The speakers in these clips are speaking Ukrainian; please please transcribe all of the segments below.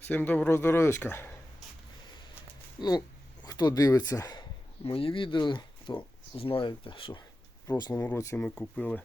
Всім доброго здоров'ячка. Ну, хто дивиться мої відео, то знаєте, що в прошлому році ми купили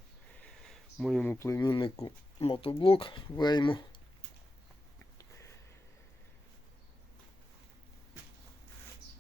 моєму племіннику мотоблок Вейму.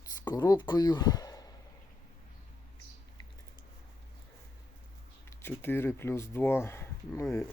З коробкою. 4 плюс 2. Ну і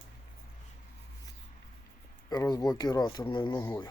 розблокіраторною ногою,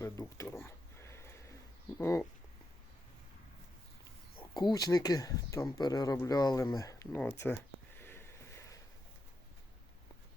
редуктором. Ну, кучники там переробляли ми. Ну, це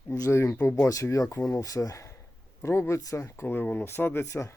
вже він побачив, як воно все робиться, коли воно садиться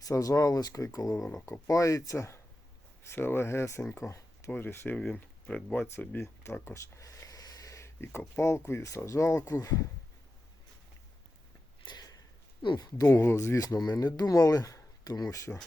сажалочкою, коли воно копається, все легесенько, то вирішив він придбати собі також і копалку, і сажалку. Ну, довго, звісно, ми не думали, тому що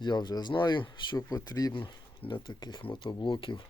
я вже знаю, що потрібно для таких мотоблоків,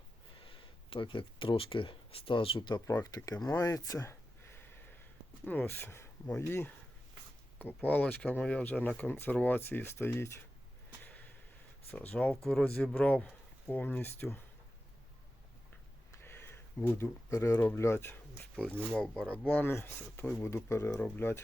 так як трошки стажу та практики мається. Ну, ось мої. Копалочка моя вже на консервації стоїть. Сажалку розібрав повністю. Буду переробляти, познімав барабани, все то й буду переробляти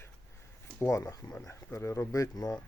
в планах в мене. Переробити на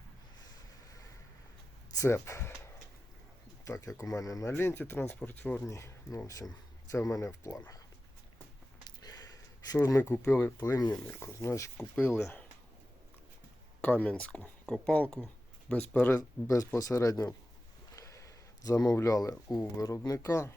цеп. Так як у мене на ленті транспортерній. Ну, в общем, це в мене в планах. Що ж ми купили племіннику? Значить, купили кам'янську копалку. Безпосередньо замовляли у виробника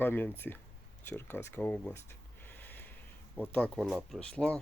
Кам'янці, Черкаська область. Отак вона прийшла,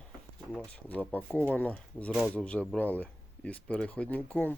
у нас запакована. Зразу вже брали із переходником.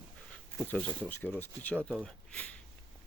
Ну, це вже трошки розпечатали.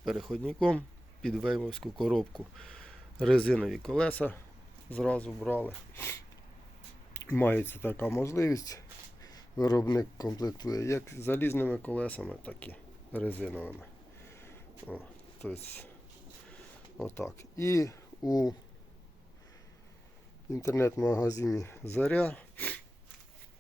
Переходником під веймовську коробку. Резинові колеса зразу брали. Мається така можливість. Виробник комплектує як залізними колесами, так і резиновими. О, тобто, отак. І у інтернет-магазині Заря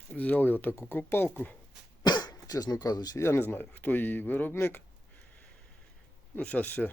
взяли отаку копалку. Чесно кажучи, я не знаю, хто її виробник. Ну, зараз ще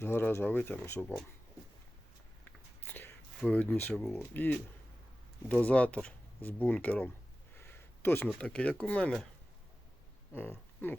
з гаража витягну, щоб вам вигідніше було. І дозатор з бункером. Точно такий, як у мене. О, ну,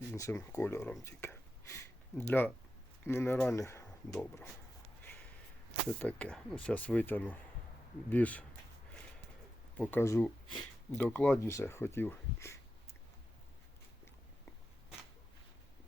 іншим кольором тільки. Для мінеральних добрив. Це таке. Ну, зараз витягну більш покажу докладніше. Хотів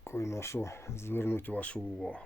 кой на що звернути вашу увагу.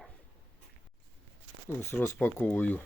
Ось розпаковую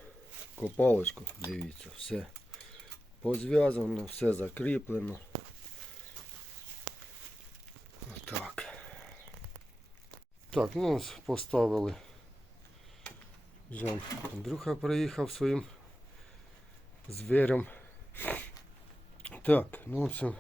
копалочку. Дивіться, все позв'язано, все закріплено. Так. Так, ну поставили. Вже Андрюха приїхав своїм звірем. Так, ну в общем,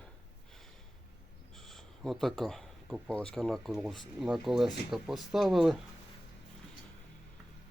отака копалочка на, колес, на колесика поставили.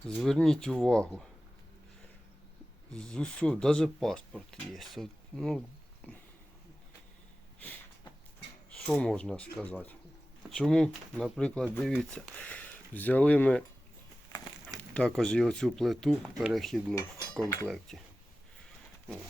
Зверніть увагу. З усього, навіть паспорт є. От, ну, що можна сказати? Чому, наприклад, дивіться, взяли ми також і оцю плиту перехідну в комплекті.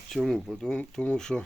Чому? Тому, що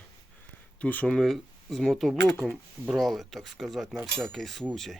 ту, що ми з мотоблоком брали, так сказати, на всякий случай,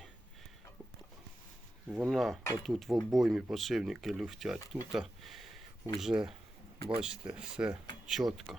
вона отут в обоймі подшипники люфтять. Тут вже, бачите, все чітко.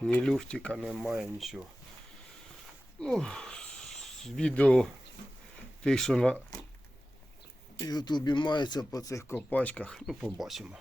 Ні люфтика немає, нічого. Ну, відео тих, що на Ютубі мається по цих копачках, ну побачимо.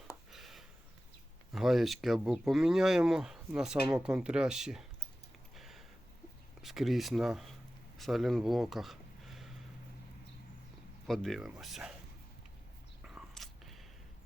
Гаєчки або поміняємо на самоконтрящі скрізь на салінблоках. Подивимося,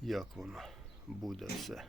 як воно буде все.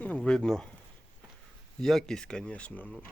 Ну, видно, якість, звісно, ну.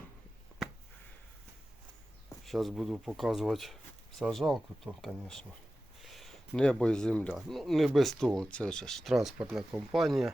Зараз буду показувати сажалку, то, звісно, небо і земля. Ну, не без того, це ж транспортна компанія.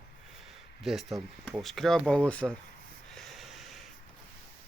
Десь там повшкрябалося.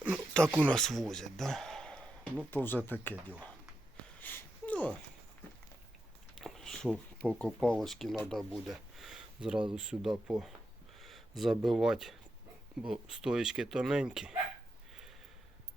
Ну, так у нас возять, да? Ну, то вже таке діло. Ну, що по копалочці треба буде зразу сюди позабивати, бо стоїчки тоненькі.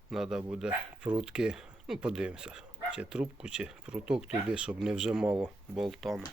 Треба буде прутки, ну подивимося, чи трубку, чи пруток туди, щоб не вжимало болтами.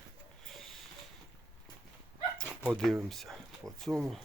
Подивимося по цьому.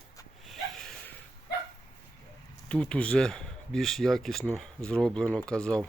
Тут уже більш якісно зроблено, казав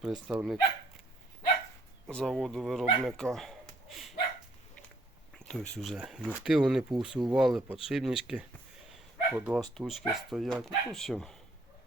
представник заводу виробника. Тобто вже люфти вони поусували, подшипнички по два штучки стоять. Ну,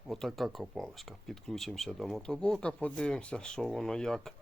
отака копалочка. Підключимося до мотоблока, подивимося, що воно як.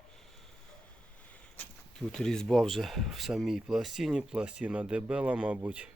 Тут різьба вже в самій пластині, пластина дебела, мабуть,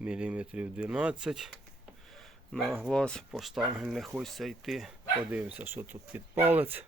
міліметрів 12 на глаз, по штангель не хочеться йти. Подивимося, що тут під палець.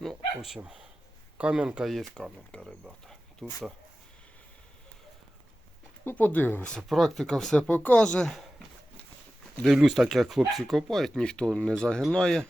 Ну, в общем, кам'янка є кам'янка, ребята. Тут. Ну, подивимося, практика все покаже. Дивлюсь, так як хлопці копають, ніхто не загинає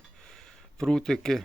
прутики.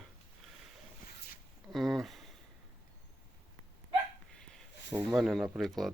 У мене, наприклад,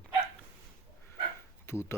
тут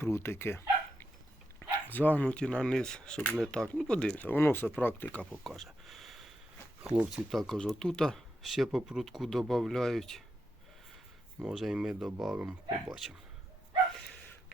прутики загнуті на низ, щоб не так. Ну, подивимося, воно все практика покаже. Хлопці також отут ще по прутку додають. Може і ми додамо, побачимо.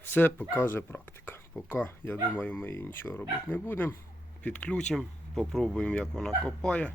Все покаже практика. Поки, я думаю, ми її нічого робити не будемо. Підключимо, попробуємо, як вона копає.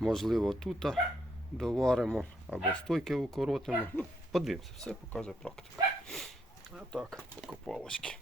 Можливо, тут доваримо або стойки укоротимо. Ну, подивимося, все покаже практика. А так, покопалочки.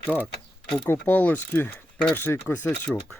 Так, покопалочки перший косячок.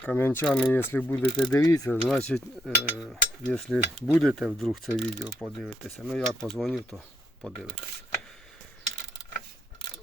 Кам'янчани, якщо будете дивитися, значить, е, якщо будете вдруг це відео подивитися, ну я позвоню, то подивитися.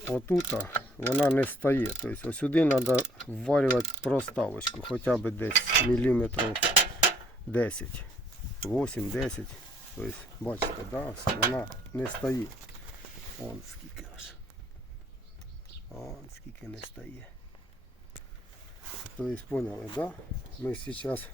Отут вона не стає. Тобто сюди треба вварювати проставочку, хоча б десь міліметрів 10, 8-10. Тобто, бачите, да, вона не стає. Вон скільки аж. Вон скільки не стає. Тобто, поняли, да? Ми зараз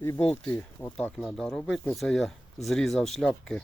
і болти отак треба робити. Ну це я зрізав шляпки,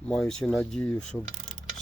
маючи надію, щоб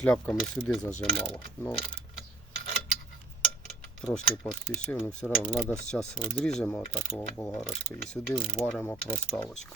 шляпками сюди зажимало. Ну, трошки поспішив, але все одно треба зараз відріжемо такого болгарочку і сюди вваримо проставочку.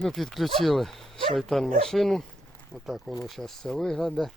Ну, підключили шайтан машину. Отак воно зараз все виглядає.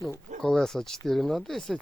Ну, колеса 4 на 10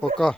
поки,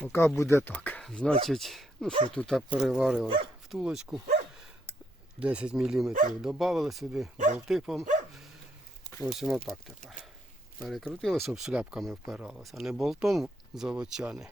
поки буде так. Значить, ну що тут переварили втулочку. 10 мм додали сюди, болти пом- В общем, отак тепер. Перекрутили, щоб шляпками впиралося, а не болтом заводчани.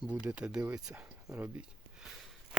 Будете дивитися, робіть.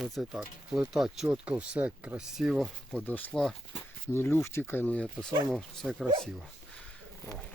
Оце так. Плита чітко, все красиво, подошла. Ні люфтика, ні те саме, все красиво.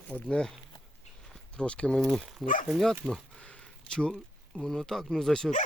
Одне трошки мені непонятно, що воно так, ну за счет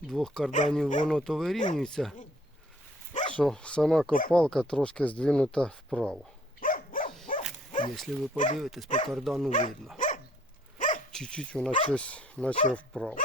двох карданів воно то вирівнюється, що сама копалка трошки здвинута вправо. Якщо ви подивитесь, по кардану видно. Чуть-чуть вона щось наче вправо.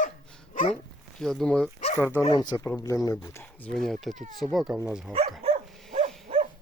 Ну, я думаю, з карданом це проблем не буде. Звиняйте, тут собака в нас гавка.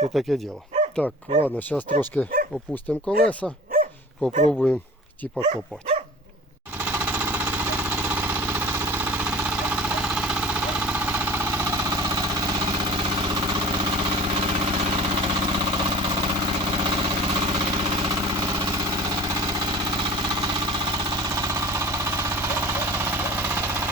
Це таке діло. Так, ладно, зараз трошки опустимо колеса, попробуємо типа копати.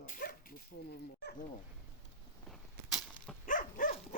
Ну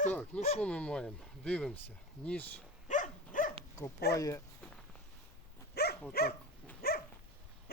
Так, ну що ми маємо? Дивимося. Ніж копає отак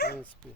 принципі,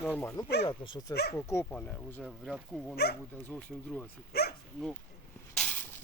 нормально. Ну, понятно, що це покопане, вже в рядку воно буде зовсім друга ситуація. Ну,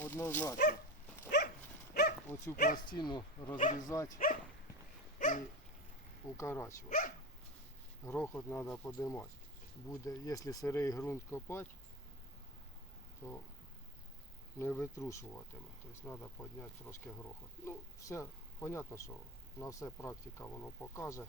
однозначно, оцю пластину розрізати і укорачувати. Грохот треба подимати. Буде, якщо сирий ґрунт копати, то не витрушуватиме. Тобто треба підняти трошки грохот. Ну, все, понятно, що на все практика воно покаже.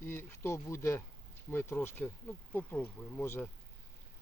І хто буде, ми трошки, ну, попробуємо, може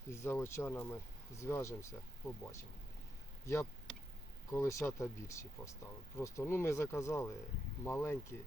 із заводчанами зв'яжемося, побачимо. Я б колесята більші поставив. Просто ну, ми заказали маленькі,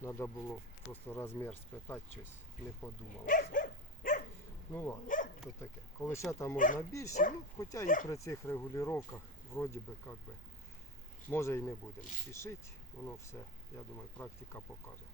треба було просто розмір спитати, щось не подумалося. Ну ладно, то таке. Колесята можна більші, ну, хоча і при цих регулюваннях, вроді би, як би, може і не будемо спішити, воно все, я думаю, практика покаже.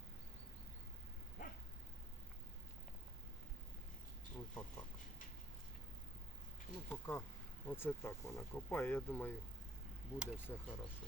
Ось так. Ну, поки оце так вона копає, я думаю, буде все хорошо.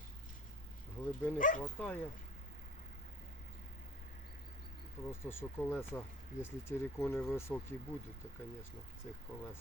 Глибини вистачає. Просто що колеса, якщо терикони високі будуть, то, звісно, цих колес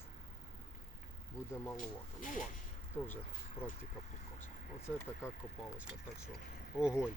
буде маловато. Ну ладно, то вже практика покаже. Оце така копалочка, так що огонь.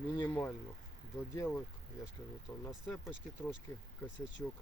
Мінімально доділок, я ж кажу, то на сцепочки трошки косячок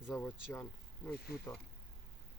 заводчан. Ну і тут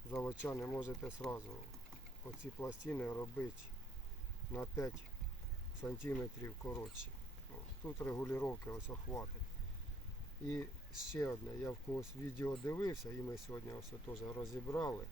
заводчани можете сразу оці пластини робити на 5 сантиметрів коротші. Тут регулювання ось хватить. І ще одне, я в когось відео дивився, і ми сьогодні ось теж розібрали.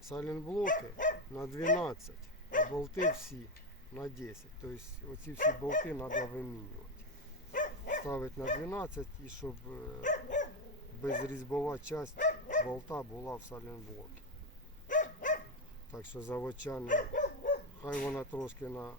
Салінблоки на 12, а болти всі на 10. Тобто оці всі болти треба вимінювати. Ставити на 12 і щоб е, безрізьбова часть болта була в салінблокі. Так що заводчани, хай вона трошки на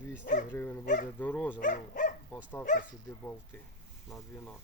200 гривень буде дорожче, ну поставте сюди болти на 12.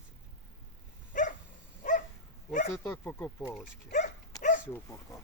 Оце так по копалочці. Все, пока.